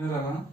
Merhaba.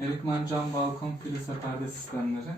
Erikman cam balkon plise perde sistemleri.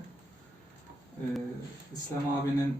Ee, İslam abinin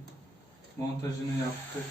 montajını yaptık.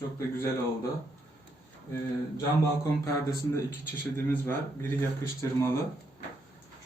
Çok da güzel oldu. Ee, cam balkon perdesinde iki çeşidimiz var. Biri yapıştırmalı.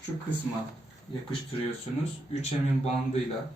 Şu kısma yapıştırıyorsunuz. 3 emin bandıyla.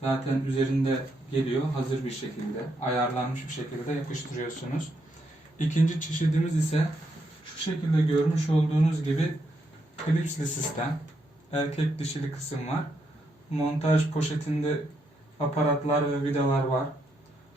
Zaten üzerinde geliyor hazır bir şekilde. Ayarlanmış bir şekilde yapıştırıyorsunuz. İkinci çeşidimiz ise şu şekilde görmüş olduğunuz gibi klipsli sistem. Erkek dişili kısım var. Montaj poşetinde aparatlar ve vidalar var.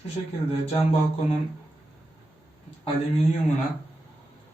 Şu şekilde cam balkonun alüminyumuna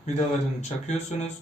vidalarını çakıyorsunuz.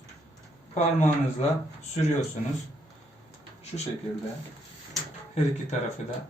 Parmağınızla sürüyorsunuz. Şu şekilde. Her iki tarafı da.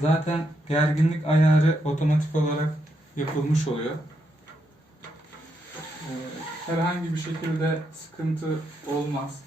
Zaten gerginlik ayarı otomatik olarak yapılmış oluyor. Ee, herhangi bir şekilde sıkıntı olmaz.